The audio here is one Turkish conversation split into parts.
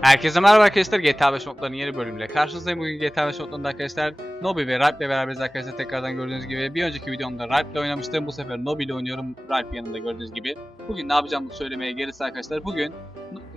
Herkese merhaba arkadaşlar GTA 5 modlarının yeni bölümüyle karşınızdayım. Bugün GTA 5 modlarında arkadaşlar Nobi ve Ralph ile beraberiz arkadaşlar tekrardan gördüğünüz gibi. Bir önceki videomda Ralph ile oynamıştım. Bu sefer Nobi ile oynuyorum. Ralph yanında gördüğünüz gibi. Bugün ne yapacağımı söylemeye gelirse arkadaşlar. Bugün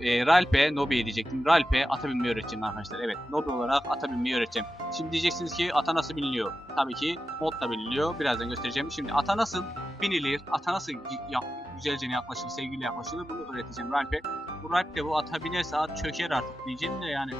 e, Ralph'e Nobi'ye diyecektim. Ralph'e ata binmeyi öğreteceğim arkadaşlar. Evet Nobi olarak ata binmeyi öğreteceğim. Şimdi diyeceksiniz ki ata nasıl biniliyor? Tabii ki modla biniliyor. Birazdan göstereceğim. Şimdi ata nasıl binilir? Ata nasıl yap, güzelce yaklaşılır, sevgiyle yaklaşılır? Bunu öğreteceğim Ralph'e. Bu Ralph de bu ata binerse at çöker artık diyeceğim de yani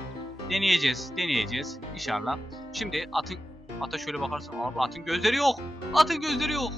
deneyeceğiz, deneyeceğiz inşallah. Şimdi atın ata şöyle bakarsan abi atın gözleri yok. Atın gözleri yok.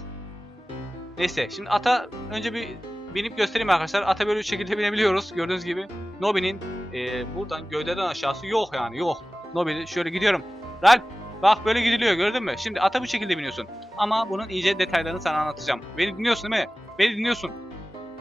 Neyse şimdi ata önce bir binip göstereyim arkadaşlar. Ata böyle bir şekilde binebiliyoruz gördüğünüz gibi. Nobi'nin e, buradan gövdeden aşağısı yok yani yok. Nobi şöyle gidiyorum. Ralph bak böyle gidiliyor gördün mü? Şimdi ata bu şekilde biniyorsun. Ama bunun iyice detaylarını sana anlatacağım. Beni dinliyorsun değil mi? Beni dinliyorsun.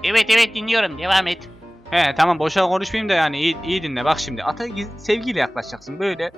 Evet evet dinliyorum devam et. He tamam boşa konuşmayayım da yani iyi, iyi dinle bak şimdi. Ata sevgiyle yaklaşacaksın böyle.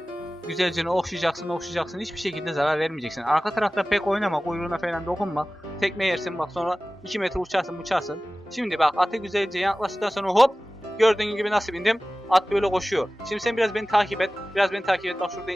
Güzelce okşayacaksın okşayacaksın hiçbir şekilde zarar vermeyeceksin. Arka tarafta pek oynama kuyruğuna falan dokunma. Tekme yersin bak sonra 2 metre uçarsın uçarsın. Şimdi bak atı güzelce yaklaştıktan sonra hop gördüğün gibi nasıl bindim. At böyle koşuyor. Şimdi sen biraz beni takip et. Biraz beni takip et. Bak şurada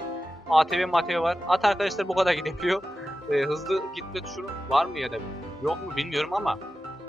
ATV MATV var. At arkadaşlar bu kadar gidebiliyor. Ee, hızlı gitme tuşu var mı ya da yok mu bilmiyorum ama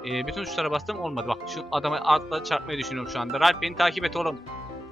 ee, bütün tuşlara bastım olmadı. Bak şu adama atla çarpmayı düşünüyorum şu anda. Ralph beni takip et oğlum.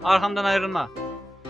Arkamdan ayrılma.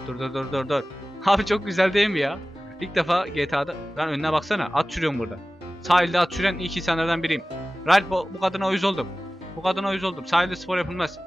Dur dur dur dur dur. Abi çok güzel değil mi ya? İlk defa GTA'da. Lan önüne baksana. At sürüyorum burada. Sahilde at süren ilk insanlardan biriyim. Ralph bu, bu kadına uyuz oldum. Bu kadına uyuz oldum. Sahilde spor yapılmaz.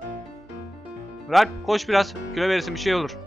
Ralph koş biraz. Kilo verirsin bir şey olur.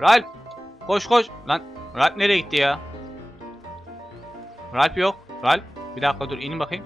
Ralph koş koş. Lan Ralph nereye gitti ya? Ralph yok. Ralph bir dakika dur inin bakayım.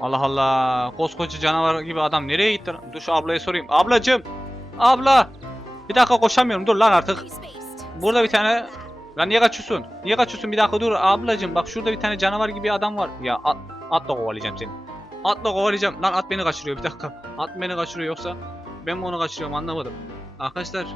Allah Allah. Koskoca canavar gibi adam nereye gitti? Dur şu ablaya sorayım. Ablacım. Abla. Bir dakika koşamıyorum. Dur lan artık. Burada bir tane... Lan niye kaçıyorsun? Niye kaçıyorsun? Bir dakika dur. Ablacım bak şurada bir tane canavar gibi adam var. Ya at, atla kovalayacağım seni. Atla kovalayacağım. Lan at beni kaçırıyor bir dakika. At beni kaçırıyor yoksa ben mi onu kaçırıyorum anlamadım. Arkadaşlar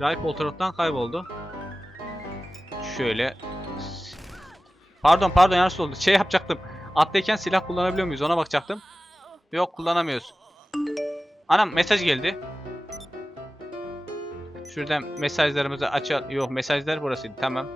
Ralph ortalıktan kayboldu. Şöyle. Pardon pardon yanlış oldu. Şey yapacaktım. Attayken silah kullanabiliyor muyuz ona bakacaktım. Yok kullanamıyoruz. Anam mesaj geldi. Şuradan mesajlarımızı açalım. Yok mesajlar burasıydı tamam.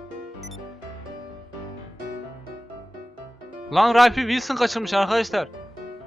Lan Ralph'i Wilson kaçırmış arkadaşlar.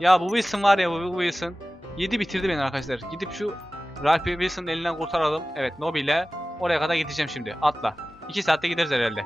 Ya bu Wilson var ya bu, Wilson. Yedi bitirdi beni arkadaşlar. Gidip şu Ralph'i Wilson'ın elinden kurtaralım. Evet Nobi ile oraya kadar gideceğim şimdi. Atla. 2 saatte gideriz herhalde.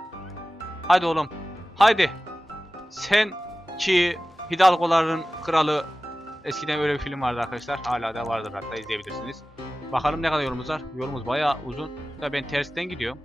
Haydi oğlum. Haydi. Sen ki Hidalgoların kralı eskiden öyle bir film vardı arkadaşlar. Hala da vardır hatta izleyebilirsiniz. Bakalım ne kadar yolumuz var. Yolumuz bayağı uzun. Da ben tersten gidiyorum.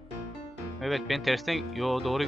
Evet ben tersten yo doğru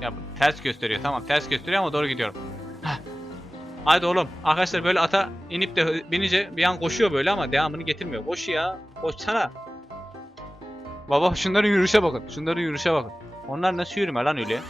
ya ters gösteriyor tamam ters gösteriyor ama doğru gidiyorum. Hah. Haydi oğlum arkadaşlar böyle ata inip de binince bir an koşuyor böyle ama devamını getirmiyor. Koş ya koşsana. Baba şunların yürüyüşe bakın. Şunların yürüyüşe bakın. Onlar nasıl yürüme lan öyle?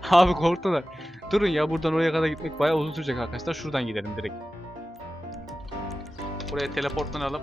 Abi korktular. Durun ya buradan oraya kadar gitmek bayağı uzun sürecek arkadaşlar. Şuradan gidelim direkt. Buraya teleportlanalım.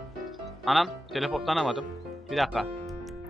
Anam teleportlanamadım. Bir dakika.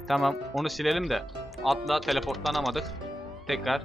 Tamam onu silelim de. Atla teleportlanamadık. Tekrar.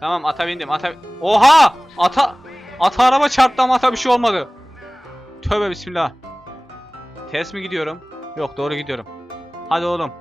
Tamam ata bindim. Ata... Oha! Ata... Ata araba çarptı ama ata bir şey olmadı. Tövbe bismillah. Ters mi gidiyorum? Yok doğru gidiyorum. Hadi oğlum.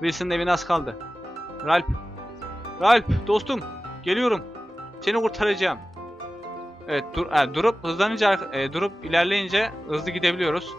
Wilson'ın evi nasıl kaldı? Ralph. Ralph dostum. Geliyorum. Seni kurtaracağım. Evet dur e, durup hızlanınca e, durup ilerleyince hızlı gidebiliyoruz.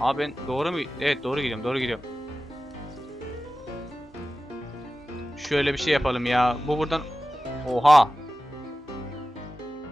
Abi ben doğru mu? Evet doğru gidiyorum doğru gidiyorum. Şöyle bir şey yapalım ya. Bu buradan Oha.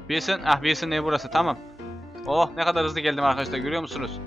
Wilson, ah Wilson evi burası tamam. Oh ne kadar hızlı geldim arkadaşlar görüyor musunuz?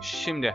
Şimdi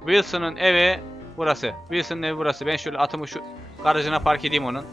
Wilson'ın evi burası. Wilson'ın evi burası. Ben şöyle atımı şu garajına park edeyim onun.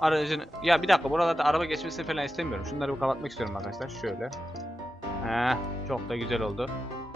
Aracını... Ya bir dakika buralarda araba geçmesini falan istemiyorum. Şunları bir kapatmak istiyorum arkadaşlar. Şöyle. Heh, çok da güzel oldu.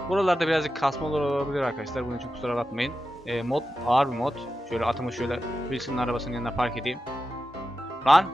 Buralarda birazcık kasmalar olabilir arkadaşlar. Bunun için kusura bakmayın. Ee, mod ağır bir mod. Şöyle atımı şöyle Wilson'ın arabasının yanına park edeyim. Lan!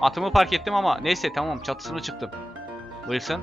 Atımı park ettim ama neyse tamam çatısına çıktım. Wilson.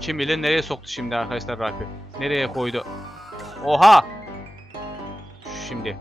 Kim bilir nereye soktu şimdi arkadaşlar Ralph'i. Nereye koydu? Oha! Şimdi.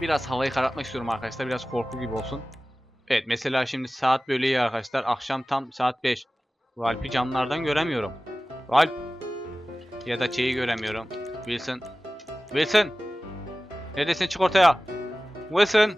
Biraz havayı karartmak istiyorum arkadaşlar. Biraz korku gibi olsun. Evet mesela şimdi saat böyle iyi arkadaşlar. Akşam tam saat 5. Ralph'i camlardan göremiyorum. Ralph. Ya da şeyi göremiyorum. Wilson. Wilson. Neredesin çık ortaya. Wilson.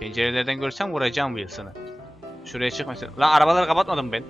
Pencerelerden görsem vuracağım Wilson'ı. Şuraya çıkmasın. Lan arabaları kapatmadım ben.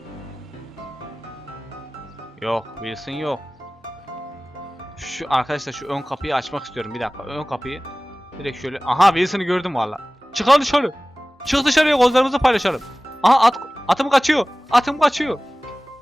Yok Wilson yok. Şu arkadaşlar şu ön kapıyı açmak istiyorum bir dakika. Ön kapıyı direkt şöyle. Aha Wilson'ı gördüm valla. Çıkalım dışarı. Çık dışarıya kozlarımızı paylaşalım. Aha at, atım kaçıyor. Atım kaçıyor.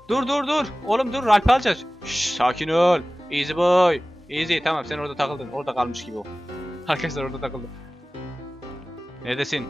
Dur dur dur. Oğlum dur Ralph'i alacağız. Şşş sakin ol. Easy boy. Easy tamam sen orada takıldın. Orada kalmış gibi o. Arkadaşlar orada takıldı. Neredesin?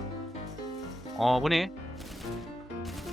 Aa bu ne?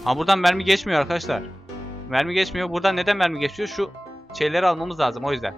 Ha buradan mermi geçmiyor arkadaşlar. Mermi geçmiyor. Buradan neden mermi geçiyor? Şu şeyleri almamız lazım o yüzden.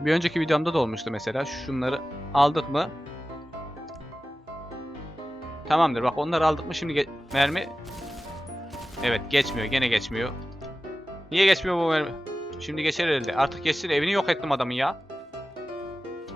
Bir önceki videomda da olmuştu mesela. Şunları aldık mı? Tamamdır. Bak onları aldık mı şimdi mermi Evet geçmiyor. Gene geçmiyor. Niye geçmiyor bu mermi? Şimdi geçer elde. Artık geçsin. Evini yok ettim adamın ya.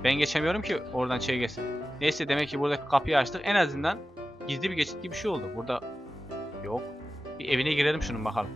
Ben geçemiyorum ki oradan şey geçsin. Neyse demek ki buradaki kapıyı açtık. En azından gizli bir geçit gibi bir şey oldu. Burada yok. Bir evine girelim şunun bakalım.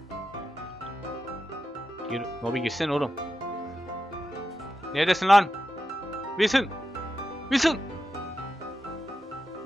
Gir, Nobi girsene oğlum. Neredesin lan? Wilson! Wilson!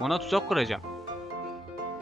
Ona tuzak kuracağım.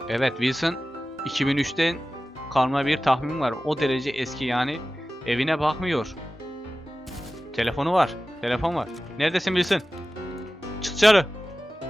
Evet Wilson 2003'ten kalma bir tahmin var. O derece eski yani. Evine bakmıyor. Telefonu var. Telefon var. Neredesin Wilson? Çık dışarı.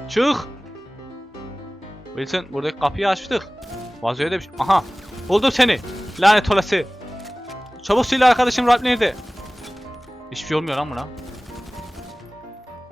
Çık. Wilson buradaki kapıyı açtık. Vazoya da şey. Aha. Buldum seni. Lanet olası. Çabuk sil arkadaşım Ralph nerede? Hiçbir şey olmuyor lan buna.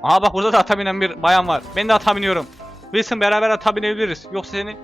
Aha bak burada da ata binen bir bayan var. Ben de ata biniyorum. Wilson beraber ata binebiliriz. Yoksa seni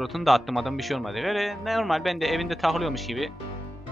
Suratını da attım adam bir şey olmadı. Öyle normal ben de evinde takılıyormuş gibi.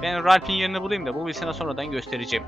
Ben Ralph'in yerini bulayım da bu Wilson'a sonradan göstereceğim.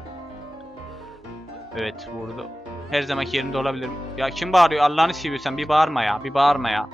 Evet burada. Her zamanki yerinde olabilirim. Ya kim bağırıyor Allah'ını seviyorsan bir bağırma ya. Bir bağırma ya.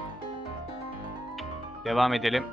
Devam edelim.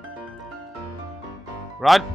Ralph.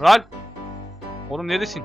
Ralph. Oğlum neredesin?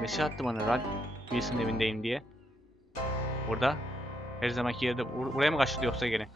Mesaj attı bana Ralph. Wilson evindeyim diye. Burada. Her zamanki yerde. Bur- buraya mı kaçtı yoksa gene?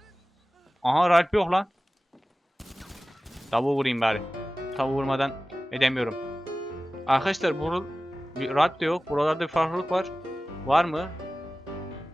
Aha Ralph yok lan. Tavuğu vurayım bari. Tavuğu vurmadan edemiyorum. Arkadaşlar bu bir Ralph de yok. Buralarda bir farklılık var. Var mı?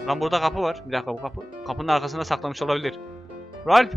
Lan burada kapı var. Bir dakika bu kapı. Kapının arkasına saklamış olabilir. Ralph!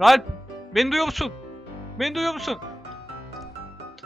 Ralph! Beni duyuyor musun? Beni duyuyor musun?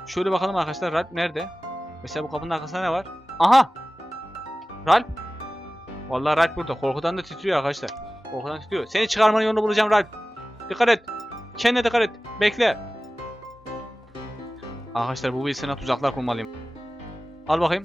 Şöyle bakalım arkadaşlar Ralph nerede? Mesela bu kapının arkasında ne var? Aha! Ralph! Vallahi Ralph burada. Korkudan da titriyor arkadaşlar. Korkudan titriyor. Seni çıkarmanın yolunu bulacağım Ralph. Dikkat et. Kendine dikkat et. Bekle. Arkadaşlar bu Wilson'a tuzaklar kurmalıyım. Al bakayım.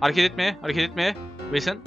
Hareket etmeye, hareket etmeye. Wilson.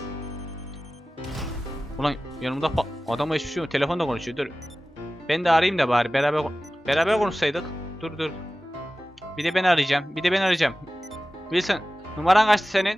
Ulan yanımda adamla hiçbir şey yok. Telefonda konuşuyor. Dur. Ben de arayayım da bari. Beraber beraber konuşsaydık. Dur dur. Bir de ben arayacağım. Bir de ben arayacağım. Wilson. Numaran kaçtı senin?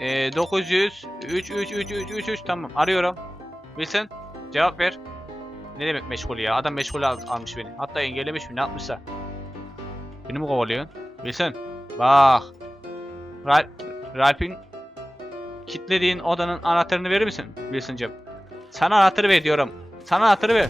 Ee, 900 3 3 3 3 3 3 tamam. Arıyorum. Wilson cevap ver. Ne demek meşgul ya? Adam meşgul al- almış beni. Hatta engellemiş mi? Ne yapmışsa. Beni mi kovalıyorsun? Wilson. Bak. Ralph, Ralph'in kilitlediğin odanın anahtarını verir misin Wilson'cığım? Sana anahtarı ver diyorum. Sana anahtarı ver.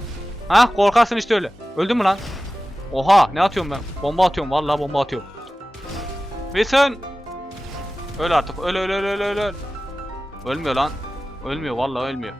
Ha korkarsın işte öyle. Öldün mü lan? Oha ne atıyorum ben? Bomba atıyorum vallahi bomba atıyorum. Wilson! Öl artık. Öl öl öl öl öl. Ölmüyor lan. Ölmüyor vallahi ölmüyor.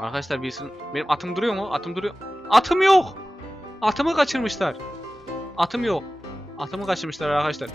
Arkadaşlar Wilson benim atım duruyor mu? Atım duruyor. Atım yok. Atımı kaçırmışlar. Atım yok. Atımı kaçırmışlar arkadaşlar.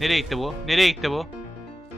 Nereye gitti bu? Nereye gitti bu?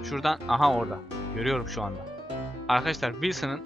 Şuradan. Aha orada. Görüyorum şu anda. Arkadaşlar Wilson'ın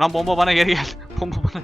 Lan bomba bana geri geldi. bomba bana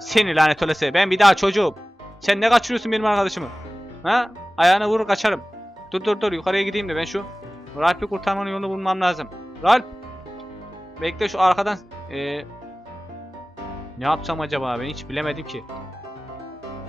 Seni lanet olası. Ben bir daha çocuğum. Sen ne kaçırıyorsun benim arkadaşımı? Ha? Ayağına vurur kaçarım. Dur dur dur yukarıya gideyim de ben şu Ralph'i kurtarmanın yolunu bulmam lazım. Ralph! Bekle şu arkadan ee, ne yapsam acaba ben hiç bilemedim ki.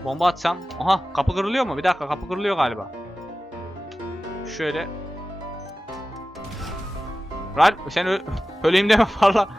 Bomba atsam. Aha kapı kırılıyor mu? Bir dakika kapı kırılıyor galiba. Şöyle. Ralph sen ö öleyim deme valla.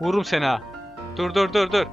Vururum seni ha. Dur dur dur dur.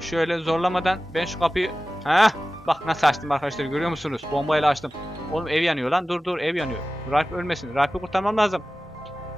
Şöyle zorlamadan ben şu kapıyı... Ha? Bak nasıl açtım arkadaşlar görüyor musunuz? Bombayla açtım. Oğlum ev yanıyor lan. Dur dur ev yanıyor. Ralph ölmesin. Ralph'i kurtarmam lazım.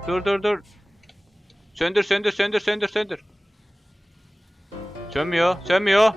Dur dur dur. Söndür söndür söndür söndür söndür. Sönmüyor. Sönmüyor.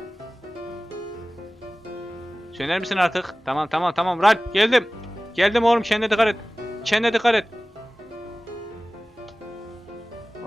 Söner misin artık? Tamam tamam tamam. Ralp geldim. Geldim oğlum kendine dikkat et. Kendine dikkat et.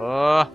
Oh.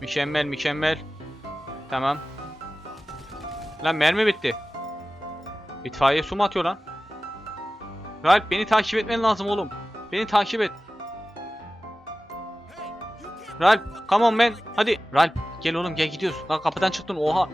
Mükemmel mükemmel. Tamam. Lan mermi bitti. İtfaiye su mu atıyor lan? Ralp beni takip etmen lazım oğlum. Beni takip et. Ralp, come on man. Hadi. Ralp, gel oğlum gel gidiyoruz. Lan kapıdan çıktın oha.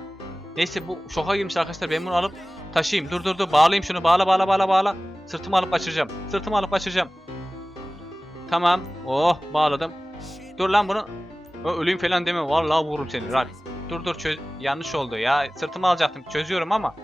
Neyse bu şoka girmiş arkadaşlar. Ben bunu alıp taşıyayım. Dur dur dur. Bağlayayım şunu. Bağla bağla bağla bağla. Sırtımı alıp kaçıracağım. Sırtımı alıp kaçıracağım. Tamam. Oh bağladım. Dur lan bunu. Öleyim falan deme. Vallahi vururum seni. Ralp. Dur dur çöz. Yanlış oldu ya. Sırtımı alacaktım. Çözüyorum ama.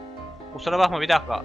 Kusura bakma bir dakika.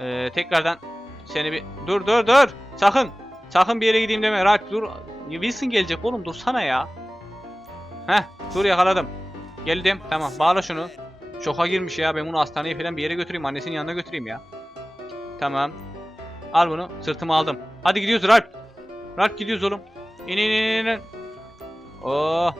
Ee, tekrardan seni bir... Dur dur dur. Sakın. Sakın bir yere gideyim deme. Ralp dur. Wilson gelecek oğlum dursana ya. Heh dur yakaladım. Geldim tamam bağla şunu. Şoka girmiş ya ben bunu hastaneye falan bir yere götüreyim annesinin yanına götüreyim ya. Tamam. Al bunu sırtıma aldım. Hadi gidiyoruz Ralp. Ralp gidiyoruz oğlum. İn in in, in. Oh.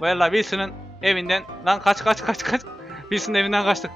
Valla Wilson'ın evinden lan kaç kaç kaç kaç. Wilson'ın evinden kaçtık.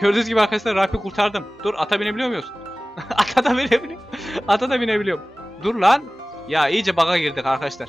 Gördüğünüz gibi arkadaşlar Ralp'i kurtardım. Dur ata binebiliyor muyuz? ata da binebiliyorum. ata da binebiliyorum. Dur lan. Ya iyice baga girdik arkadaşlar.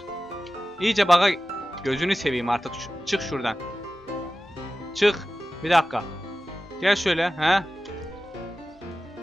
İyice baga gözünü seveyim artık. Çık şuradan. Çık. Bir dakika. Gel şöyle. He.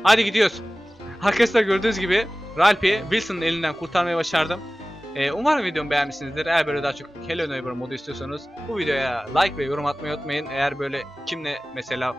Hadi gidiyoruz. Arkadaşlar gördüğünüz gibi Ralph'i Wilson'ın elinden kurtarmayı başardım. Ee, umarım videomu beğenmişsinizdir. Eğer böyle daha çok Hello Neighbor modu istiyorsanız bu videoya like ve yorum atmayı unutmayın. Eğer böyle kimle mesela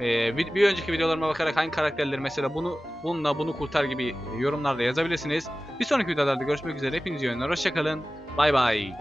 ee, bir, bir önceki videolarıma bakarak hangi karakterleri mesela bunu bununla bunu kurtar gibi yorumlarda yazabilirsiniz. Bir sonraki videolarda görüşmek üzere. Hepinize iyi oyunlar. Hoşçakalın. Bay bay.